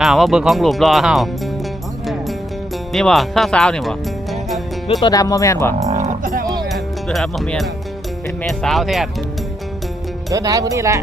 อ้าวมาเบิ่งของรูปรอเฮาขอนี่บ่สาวสาวนี่บ่หรือตัวดำบ่แมนบ่ก็ได้มาแม่นตัวดำบ่แมนเป็นแม่สาวแท้เดินหน้าพวกนี้แหละ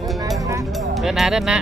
เดินไหนนะเดินหน้าเดินหน้า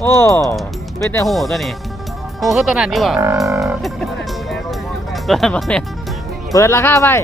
โอ้เป็นแต่หูตัวนี้หูคือตัวนั้นดีกว่ตัวนั้นบ่แมนเปิดราคาไว้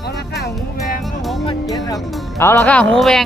เอาราคาหูแพงหกพันเจ็ดครับเอาราคาหูแวง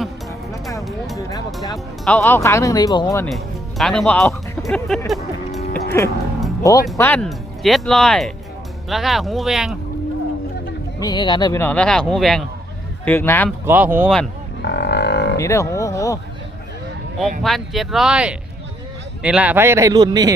ราคาหูอยู่นะบักจับเอาเอาขางหนึ่งดีบ่หูมันนี่ ขางหนึงบ่เอาหกพันเจ็ดร้อยราคาหูแวงมีอีกกันเด้อพี่น้องราคาหูแวงถึกน้ำกอหูมันนี่เด้อหูหูหกพันเจ็ดร้อยนี่ละพายจะได้รุ่นนี่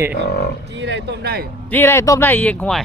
จีได้ต้มได้จีได้ต้มได้อีกห่วย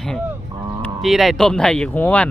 จีได้ต้มได้อีกหูมัน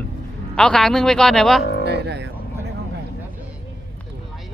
เอาขางหนึงไปก่อนได้ปะได้ได้ครับ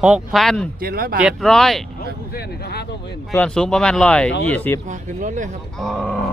หกพันเจ็ดร้อยบาทเจ็ดร้อยผู้เส้นนี่เขาหาต้มเองส่วนสูงประมาณร้อยยี่สิบมาขึ้นรถเลยครับ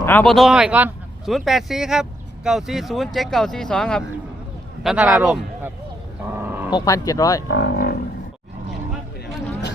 เอาเบอร์โทรให้ไว้ก่อนศูนย์แปดสี่ครับเก้าสี่ศูนย์เจ็ดเก้าสี่สองครับกันทรารมครับหกพันเจ็ดร้อย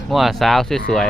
งัวสาวสวย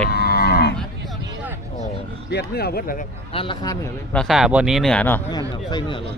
โอ้เบียดเนื้อเบิดเหรอครับอ่านราคาเนื้อเลยๆราคาบนนี้เหนือเนาะเนื้อครับใส่เนื้อเลย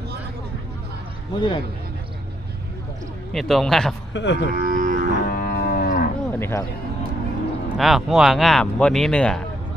มื้อนี้อะไรนี่ตัวงามอั นนี้ครับอ้าวงัวงามบนนี้เหนือ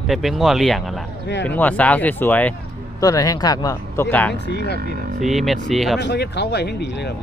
แต่เป็นงัวเลี้ยงอะล่ะ เป็นงัวสาวสวยๆต้นอะไรแห้งคักเนาะตัวกลางสีครับนี่นะสีเม็ดสีครับทำให้เขาเฮ็ดเขาไว้แห่งดีเลยครับ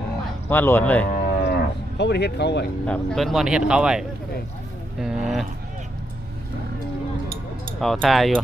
งัวโหลนเลย เขาบริเฮ็ดเขาไว้ครับต้นงัวนี่เฮ็ดเขาไว้เออเออเขาท่าอยู่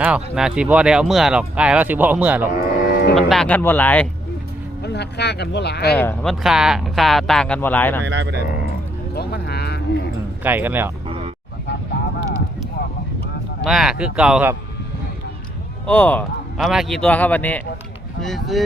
อ้าวนาสิบอได้เอาเมื่อหรอกไอ้ายเราสิบเอาเมื่อหรอก มันต่างกันบ่หลายมันหักค่ากันบ่หลายเออมันคาคาต่างกันบ่หลายนะ อืมใกล้กันแล้วมาคือเก่าครับ โอ้มามากี่ตัวครับวันนี้สี่สี่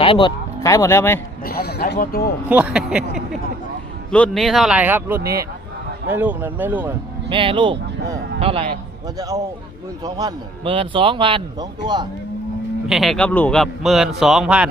ขายหมดขายหมดแล้วไหมขายพอโจห่วยรุ่นนี้เท่าไหร่ครับ รุ่นนี้ไม่ลูกนั่นไม่ลูกนั่นแม่ลูกเออเท่าไหร่มันจะเอาหมื่นสองพันหมื่นสองพันสองตัวแม่กับลูกครับหมื่นสองพัน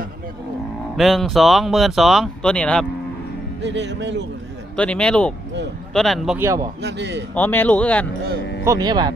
หนึ่งสองหมื่นสองตัวนี้นะครับนี่นี่ก็ไม่ลูก ตัวนี้แม่ลูก เออตัวนั้นบอกเกี่ยวบ่นั่นดิอ๋อแม่ลูกคือกันเออโคมนี้บาท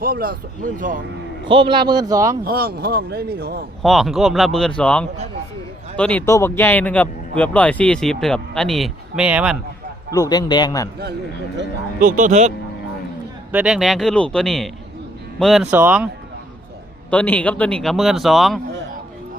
ครบละหมื่นสองโคมละหมื่นสองห้องห้องได้นี่ห้องห้องโคมละหมื่นสองตัวนี้ตัวบักใหญ่หนึงครับเกือบร้อยสี่สิบครับอันนี้แม่มัน ลูกแดงแดงๆนั่น นั่นลูกตัวเถอะลูกตัวเถิกตัวแดงแดงๆคือลูกตัวนี้หมื่นสองตัวนี้กับตัวนี้กับหมื่นสองเออ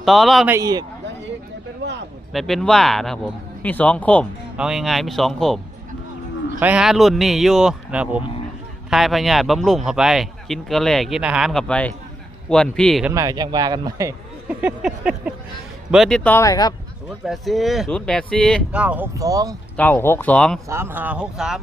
ต่อรองได้อีก ได้อีกได้เป็นว่าหมดได้เป็นว่านะครับผม มีสองโคม เอาง่ายๆมีสองโคม ไปหารุ่นนี่อยู่นะครับผมทายพญาติบำรุงเข้าไป กินกระแลกินอาหารเข้าไปอ้วนพี่ขึ้นมาจังบากันไหม เบอร์ติดต่อไปครับ ศูนย์แปดสี่0 8 4 เก้าหกสอง9 6 2 สามห้าหกสาม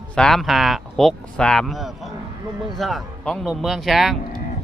3 5 6 3เออของนุ่มเมืองสร้างของหนุ่มเมืองช้าง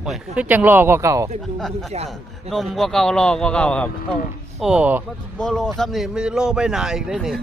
โอ้ยคือจังรอกว่าเก่าเป็นนุ่มเมืองสร้างหนุ่มกว่าเก่ารอกว่าเก่าครับเอาโอ้ มันโบโลซ้ำนี่ไม่โลใบหนาอีกได้นี่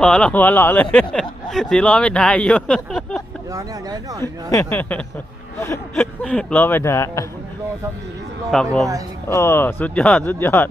พอเราหัวหล่อเลย สีล้อเป็นทายอยู่ย้อเนี่ยย้หน่อยล้อเป็นทายครับผมอีกโอ้สุดยอดสุดยอด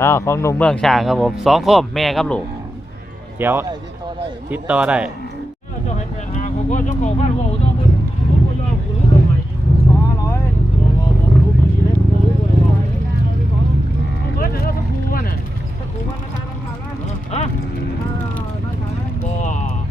อ้าวของหนุ่มเมืองช้างครับผมสองคมแม่ครับลูกเดี๋ยวได้ติดต่อได้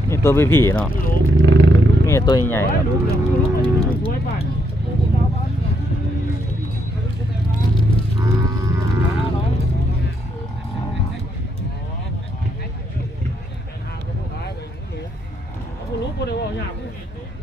นี่ตัวพี่พี่เนาะนี่ตัวใหญ่ครับ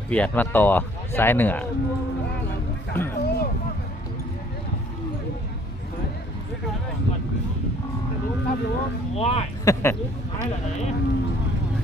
เบียดมาต่อซ้ายเหนือ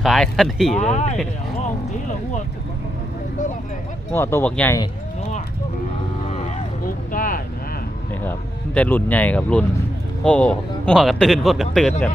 ขายทันทีเลยขายว่านี้เหรอหัวง้อตัวบักใหญ่ปุ๊บได้นะนี่ครับแต่รุ่นใหญ่กับรุ่น โอ้หัวกระตื่นโคตรกระตื่นกัน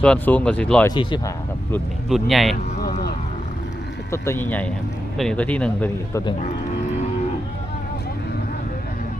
ส่วนสูงก็สิร้อยสี่สิบห้าครับรุ่นนี้รุ่นใหญ่ตัวตัวใหญ่ๆครับตัวนี้ตัวที่หนึ่งตัวนี้ตัวหนึ่ง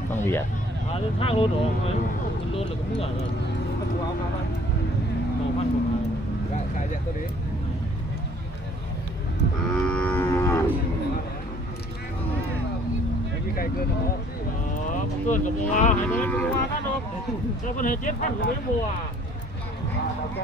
ต้องเบียดข้างรถออกเลยขึ้นรถแล้วก็เมื่อเลย อย่างตัวนี้ไก่เกินนะครับอ๋อผมเกินกับบัวให้ตัวนี้บัวกันหรอกเราเป็นเหตุเจ็บพันกับบัว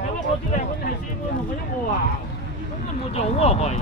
แล้วว่ที่แรกคนไหนซีมือผมก็ยังบัวมันจะหัวก่อย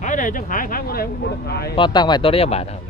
ขายไดจะขายขายบ่ไดก็บ่ขายก็ตั้งไว้ตัวเรียกบาทครับ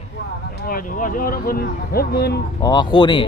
อยู่ว่าเยอะแล้วเพิ่นหกหมื่นอ๋อคู่นี่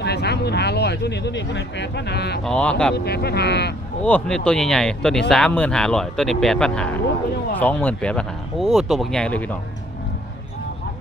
คนให้สามหมื่นห้าร้อยตัวนี้ตัวนี้คนให้แปดพันห้าอ๋อครับ แปดพันห้าโอ้นี่ตัวใหญ่ๆตัวนี้สามหมื่นห้าร้อยตัวนี้แปดพันหาโอ้ก็ยังว่าสองหมื่นแปดพันหาโอ้ตัวบักใหญ่เลยพี่น้อง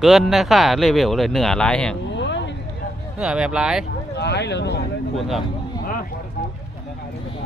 เกินนะค่ะเลเวลเลยเนื้อร้ายแห้งโอ้ยเนื้อแบบร้ายขายแล้วเนาะคุณครับฮะ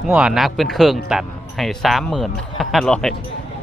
งัวนักเป็นเครื่องตันให้สามหมื่นห้าร้อย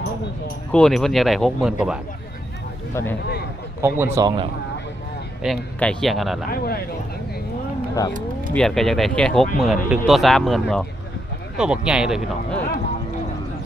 หกหมื่นสองคู่นี่เพิ่นอยากได้หกหมื่นกว่าบาทตอนนี้หกหมื่นสองแล้วก็ยังไก่เคียงกันนั่นแหละขายบ่ได้ดอก ครับเบียดก็อยากได้แค่หกหมื่นถึงตัวสามหมื่นเราตัวบักใหญ่เลยพี่น้องเอ้ย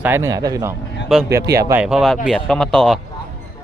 สายเหนือได้อพี่น้องเบิ้งเปรียบเทียบไปเพราะว่าเบียดเข้ามาต่อ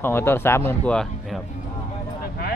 ของตัวสามหมื่นกว่านี่ครับแต่ขาย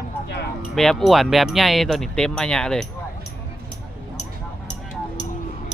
บบอ้วนแบบใหญ่ตัวนี้เต็มอัญญะเลย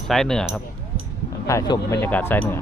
สายเหนือครับมันถ่ายชมบรรยากาศสายเหนือ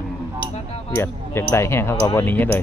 เบียดเจ็กได้แห้งเข้ากับวันนี้เลย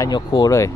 ายกคูเลย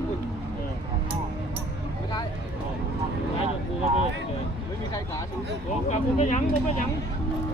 ไม่มีใครขาซื้อผมกับผมไม่ยั้งผมไม่ยั้ง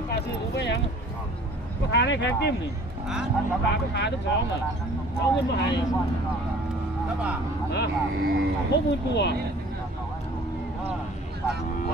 กาซื้อผมไม่ยั้งก็ขายได้แค่ติ้มนี่ขาก็ขายทุกสองเลยเอาเงินมาให้ฮะหกหมื่นตัว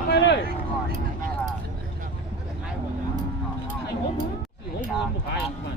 ไปเลยไอ้หกหมื่นหกหมื่นมาขายมัน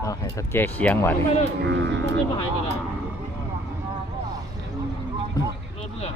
เอาให้ทัดแกเคียงว่ะดิ ไปเลยเอาเงินมาให้ก็ได้รถเมื่อ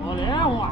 พอแล้วอะ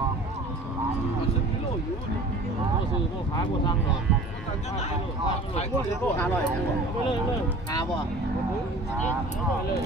โอ้ซื้อโม่ขายโม่สั่งหน่อย ขาลอยหาบ่ไปเลย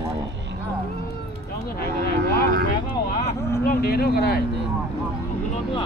จ้องเงินไทยก็ได้วะแหวก็วะร่องเดชก็ได้คือรถเมื่อ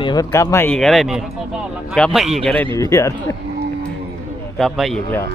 นี่มันกลับมาอีกก็ได้นี่กลับมาอีกก็ได้นี่พี่อันกลับมาอีกแล้ว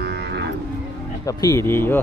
กับพี่ดีอยู่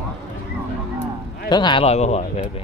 เพิ่งหาลอยมาพอเลยไป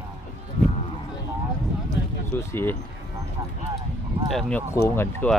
ซูสีจะยกคูมกันคือว่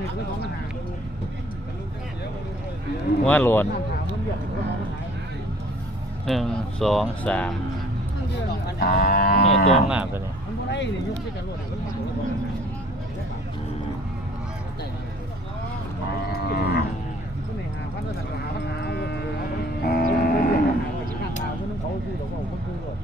ขาคือดอกว่ามันคือรถ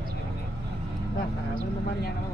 ข้างทางมันมันยังเอา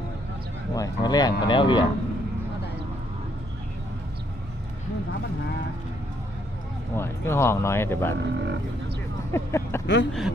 โอ้ยมาแรงกันแล้วเวียน มันถามปัญ หาโอ้ยคือห้องน้อยแต่บัด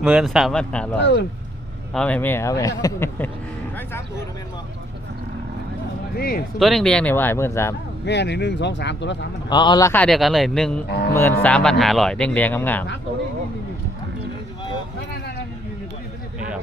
เมื่อนสามปัญหาหรอยเออเอาไหมแม่เอาไหมนี่ตัวแดงๆเนี่ยว่าหมื่นสามแม่นี่หนึ่งสองสามตัวละสามปัญหาเอาเอาราคาเดียวกันเลยหนึ่งหมื่นสามพันหาร้อยแดงๆงามสามตัวนี่นี่นี่นี่ๆนี่ครับ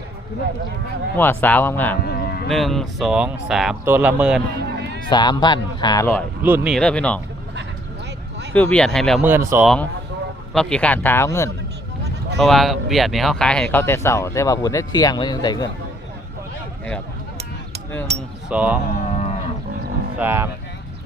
หัวสาวงามๆหนึ่งสองสามตัวละหมื่นสามพันหาร้อยรุ่นนี้เลยพี่น้อง คือเบียดให้แล้วหมื่นสองเรากี่ขานเท้าเงิน เพราะว่าเบียดนี่เขาขายให้เขาแต่เสาแต่ว่าผุนได้เที่ยงมันยังได้เงินนี่ครับหนึ่งสองสาม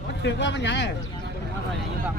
มันถือว่ามันยังไง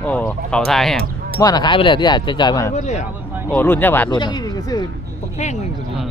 โอ้เขาทายแห้งม่วนน่ะขายไปแล้วที่อาจจะจอยมาเบิดเลยอะโอ้รุ่นยาบาทรุ่นยัน่ะงนี่ก็ซื้อตกแข้งหนึ่งอืม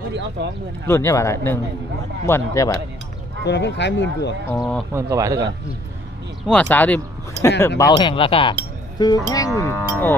ไม่ได้เอาสองหมื่นรุ่นยาบาทอะหนึ่งม่วนยาบาทตัวนั้นเพิ่งขายหมื่นกว่าอ๋อหมื่นกว่าบาทเท่ากัน งัวสาวดิ เบาแห้งราคาถือแข้งหนึ่งโอ้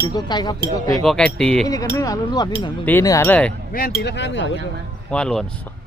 ถือก็ไกลครับถือก็ไกลตีก็ใกล้ตีนี่ก็เนื้อล้วนๆนี่หน่อยมึงตีเนื้อเลย แม่นตีราคาเนื้อเบิดเลยไหมว่าหลวน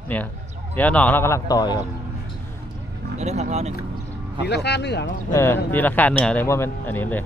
เนี่ยเดี๋ยวน้องเรากำลังต่อยครับเดี๋ยวได้ทางเราหนึ่งดีราคาเนื้อเนาะเออดีราคาเหนือเลยว่ามันอันนี้เลย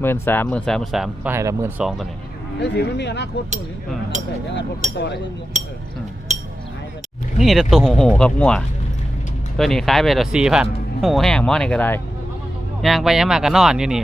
หมื่นสามหมื่นสามหมื่นสามก็ให้ละหมื่นสองตัวนี้ได้สีมันมีอนาคตตัวนี้อืมแต่ยังอนาคตต่อได้อืมนี่แต่ตัวหูหูครับงัวตัวนี้ขายไปตัวสี่พัน หูแห้งหมอนี่ก็ได้ย่างไปยังมาก็นอนอยู่นี่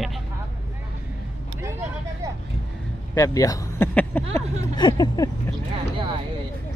แป๊บเดียว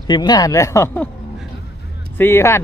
ทีมงานแล้วสี่พัน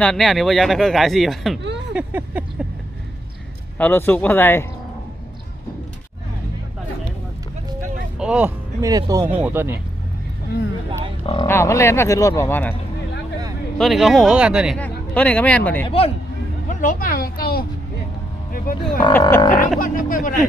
นั่นแนวนี้ว่ายักษ์นะเคยขายสี่พันเอารถสุกมาใส่โอ้ไม่ได้ตัวหูตัวนี้อ้าวมันเลนมาขึ้นรถบอกมาน่ะ ตัวนี้ก็หูคือกันตัวนี้ ตัวนี้ก็แม่นบ่นี่ไอ้บนมันหลบมาของเก่าไอ้บนด้วยสามคนนับไปบ่ได้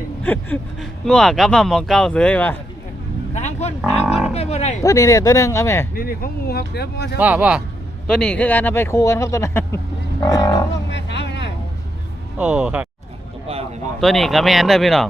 งัวกลับมาหมองเก่าเสยว่ะสามคนสามคนนับไปบ่ได้ตัวนี้เนี่ยตัวหนึงเอาแม่นี่นี่ของงูครับเดี๋ยวมาเช้าว่าว่าตัวนี้คือการเอาไปคู่กันครับตัวนั้นลงแม่ขาไม่ได้โอ้ครับ ตัวนี้ก็แม่นเด้อพี่น้อง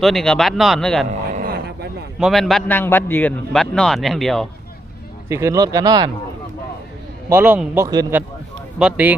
ตัวนี้ก็บัดนอนเด้อกันบ้านนอนครับบ้านนอนโมเมนบัดนั่งบัดยืนบัดนอนอย่างเดียวสิขึ้นรถก็นอนบ่ลงบ่ขึ้นก็ บ่ติง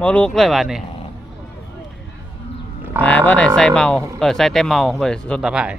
บ่ลุกเลยวันนี้มาบ่ได้ใส่เมาเออใส่แต่เมาบ่ได้สนตาพาย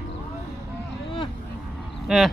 เออ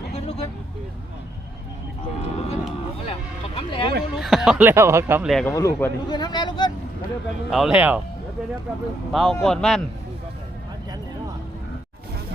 เอาแล้วคำแหลกเอาแล้วกก็บ่ลุกว่านี้เอาแล้วเบาโกนมัน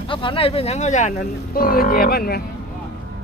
เอาขาในเป็นยังเอาย่านนั่นตัวเยียบมันไหม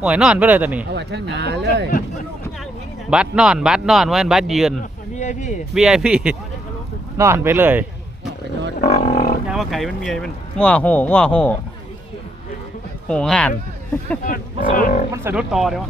โอ้ยนอนไปเลยตัวนี้เอาไว้ข้างหน้าเลย บัดนอน บัดนอนมันบัดยืน มีไอพี่ VIP นอนไปเลยไปนอนยาว่าไก่มันมีไอมันงัวโหงัวโหโหงานมันสะดุดต่อเดี๋ยว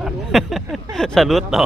สรุดต่อ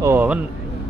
โอ้มัน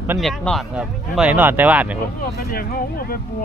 มันอยากนอนครับไม่นอนแต่บ้านเนี่ยผมมันอย่างเขาหัวไปปัว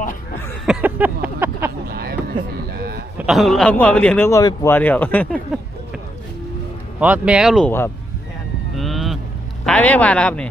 เอาเอางัวไปเลี้ยงเนื้องัวไปปัวดีครับ อ๋อแม่ก็ลูกครับอืม ขายไปกี่บาทแล้วครับนี่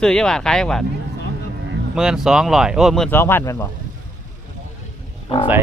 ซื้อยี่บาทขายยี่บาทหมื่นสองร้อยโอ้หมื่นสองพันแมันบอกสงสัย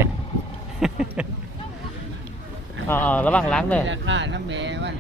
อ๋อระวังหล้างเลยราคาน้ำแม่มัน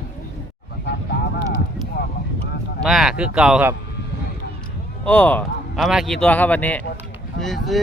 มาคือเก่าครับ โอ้เอามากี่ตัวครับวันนี้สี่สี่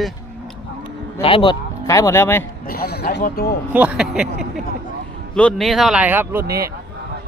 ขายหมดขายหมดแล้วไหมขายพอจูห่วยรุ่นนี้เท่าไหร่ครับ รุ่นนี้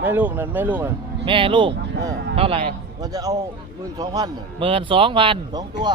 ไม่ลูกนั่นไม่ลูกอะแม่ลูก เออเท่าไหร่มันจะเอาหมื่นสองพันหมื่นสองพันสองตัว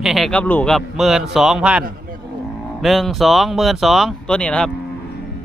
แม่กับลูกครับหมื่นสองพันหนึ่งสองหมื่นสองตัวนี้นะครับ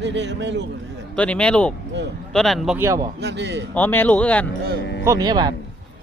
นี่นี่ก็ไม่ลูกตัวนี้แม่ลูก เออตัวนั้นบอกเกี่ยวบ่นั่นดิอ๋อแม่ลูกคือกันเออโคมนี้บาท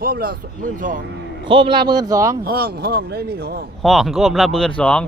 ครบละหมื่นสองโคมละหมื่นสองห้องห้องได้นี่ห้องห้องโคมละหมื่นสอง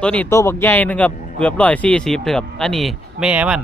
ตัวนี้ตัวบักใหญ่หนึงครับเกือบร้อยสี่สิบครับอันนี้แม่มัน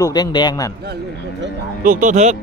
ลูกแดงแดงๆนั่น นั่นลูกก็เถอะลูกตัวเถิก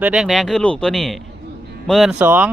ตัวแดงแดงๆคือลูกตัวนี้หมื่นสอง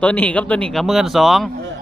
ตัวนี้กับตัวนี้กับหมื่นสองเออ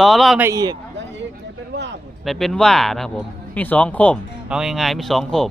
ต่อรองได้อีกได้อีกได้เป็นว่าหมดได้เป็นว่านะครับผมมีสองโคมเอาง่ายๆมีสองโคม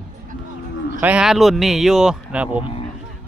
ไปหารุ่นนี่อยู่นะครับผม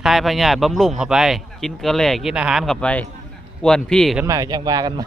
ทายพญาติบำรุงเข้าไป กินกระแลกินอาหารเข้าไปอ้วนพี่ขึ้นมาจังว่ากันไหม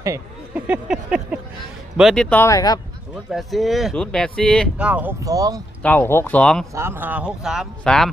เบอร์ติดต่อไปครับศู นย์แปดสี่0 8 4เก้าหกสอง9 6 2สามห้าหกสาม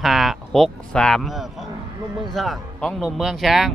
3 5 6 3เออของนุ่มเมืองสร้างของหนุ่มเมืองช้าง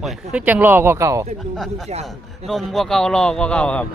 โอ้ยคือจังรอกว่าเก่าเป็นนุ่มเมืองสร้างหนุ่มกว่าเก่ารอกว่าเก่าครับ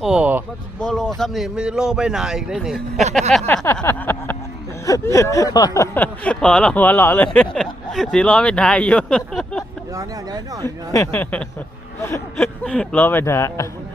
โอ้มันโบโลซ้ำนี่มีโลใบหนาอีกได้นี่พอเราหัวหล่อเลยสีล้อเป็นทายอยู่ย้อนเนี่ยย้อนหน่อย ย้อนล้อเป็นทาย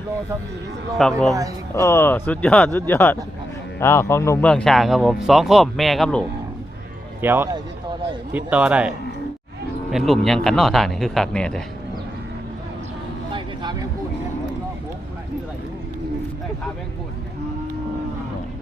โลซ้ำนี่มีโลครับผมอีกโอ้สุดยอดสุดยอดอ้าวของหนุ่มเมืองช้างครับผมสองคมแม่กับลูกเดี๋ยวได้ติดต่อได้ติดต่อได้เป็นหลุมยังกันนอทางนี่คือคักเนี่ยแต่ไปถางเนี่ยรอผมอะไรนี่อะไรอยู่ได้ถามแมงพูดเนี่ย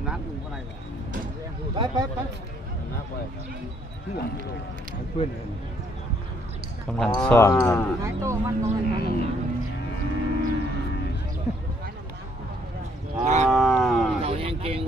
นัดมึงอะไปไปไปนัดไปเพื่อน กำลังซ้อมครับหายโตมันบ่แม่นทางนั้นนะเขาแหงเก่ง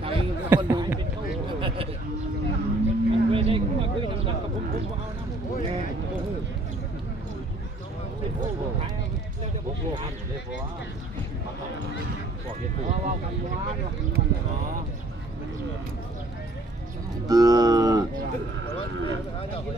เขาเองคนดู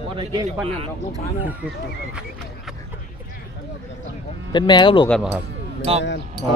ว่าได้เก่งปานนั้นหรอกน้องปลาเนาะเป็นแม่กับลูกกันบ่ครับ ครับ อ๋อ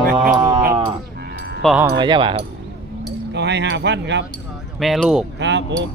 พ่อห้องไว้ย่าบ่าครับเขาให้ห้าพันครับ แม่ลูก ครับผม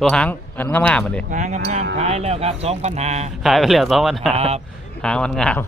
ตัวหางอันงามๆมันดิงานงามๆขายแล้วครับสองพันหาขายไปแล้วสองพันครับ หางมันงาม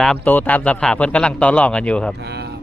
ตามโตตามสภาพเพิ่นกำลังต่อรองกันอยู่ครับ ครับ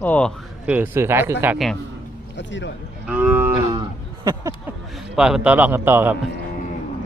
โอ้ คือสื่อขายคือคักแห่งอาทีหน่อย ปล่อยมันต่อรองกันต่อครับ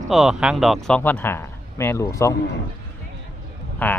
โอ้หางดอกสองพันหาแม่ลูกสองหา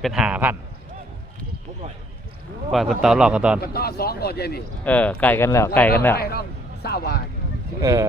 เป็นหาพันปล่อยมันต่อรองกันตอนก็ต่อสองก่อนเจนี่เออไก่กันแล้วไก่กันแล้วเศร้าบาทเออ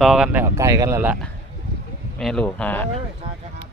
ต่อกันแล้วไก่กันแล้วละแม่ลูกหา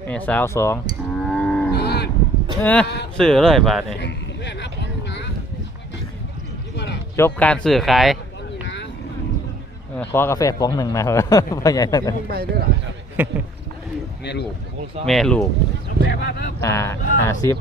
แม่สาวสองเออซื้อเลยบาทนี่จบการซื้อขาย เออขอกาแฟป๋องหนึ่งนะครับพ่อใหญ่ตั้งแต่ไปด้วยหรอแม่ลูกแม่ลูกหาหาซิป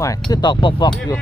ว้ายคือตอกปอกปอกอยู่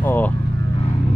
โอ้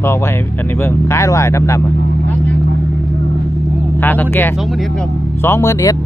ตอกไปให้อันนี้เบิ้งขายด้วยดำดำๆอะทาตะแกสองหมื่นเอ็ดครับสองหมื่นเอ็ด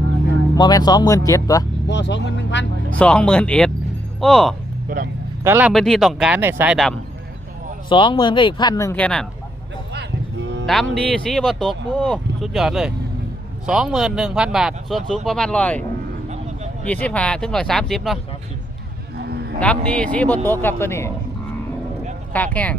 โมเมนสองหมื่นเจ็ดตัวบ่สองหมื่นหนึ่งพันสองหมื่นเอ็ดโอ้ตัวด กำลังเป็นที่ต้องการในสายดำสองหมื่นก็อีกพันหนึ่งแค่นั้นดำดีสีบ่ตกโอ้สุดยอดเลยสองหมื่นหนึ่งพันบาท ส่วนสูงประมาณร้อยยี่สิบห้าถึงร้อยสามสิบเนาะดำดีสีบ่ตกครับตัวนี้คากแห้ง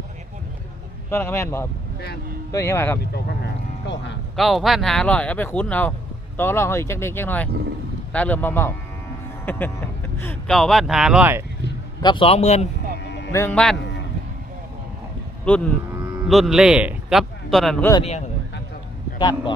ตัวนั้นก็แม่นบ่ครับำแม่นตัวนี้ใช่ไหมครับเก้าพันหาเก้าหาเก้าพันหาร้อยเอาไปคุ้นเอาต่อรองเขาอีกจักเล็กจักน้อยตาเริ่มเมาเมาเก้าพันหาร้อย กับสองหมื่นหนึ่งพันรุ่นรุ่นเล่กับตัวนั้นเพื่อนี่ยังเลยกัดบ่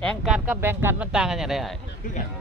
แองกัดกับแบงกัดมันต่างกันอย่างไร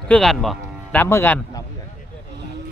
คือกันบ่ดำเมื่อกันดำเลย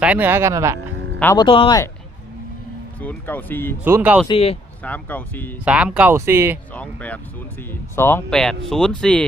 สายเหนือกันนั่นแหละเอาประตูมาไว้ศูนย์เก้าสี่ศูนย์เก้าสี่สามเก้าสี่สามเก้าสี่สองแปดศูนย์สี่สองแปดศูนย์สี่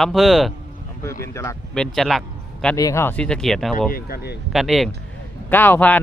อำเภออำเภอเบญจรักษ์เบญจลักษณ์กันเองเข้าศรีสะเกียดนะครับผมเองกันเองกันเอง เก้าพัน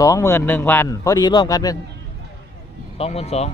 สองหมื่นหนึ่งพันพอดีร่วมกันเป็นสองหมื่นสอง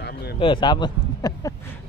สามหมื่นเออสามหมื่น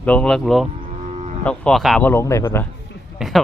ลงลงลงต้องพอขาว่าลงได้เพิ่นว่านะครับ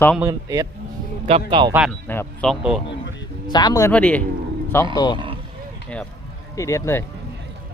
สองหมื่นเอ็ดกับเก้าพันนะครับสองตัวสามหมื่นพอดีสองตัวนี่ครับที่เด็ดเลย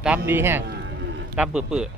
ดำดีแห้งดำปื้อๆ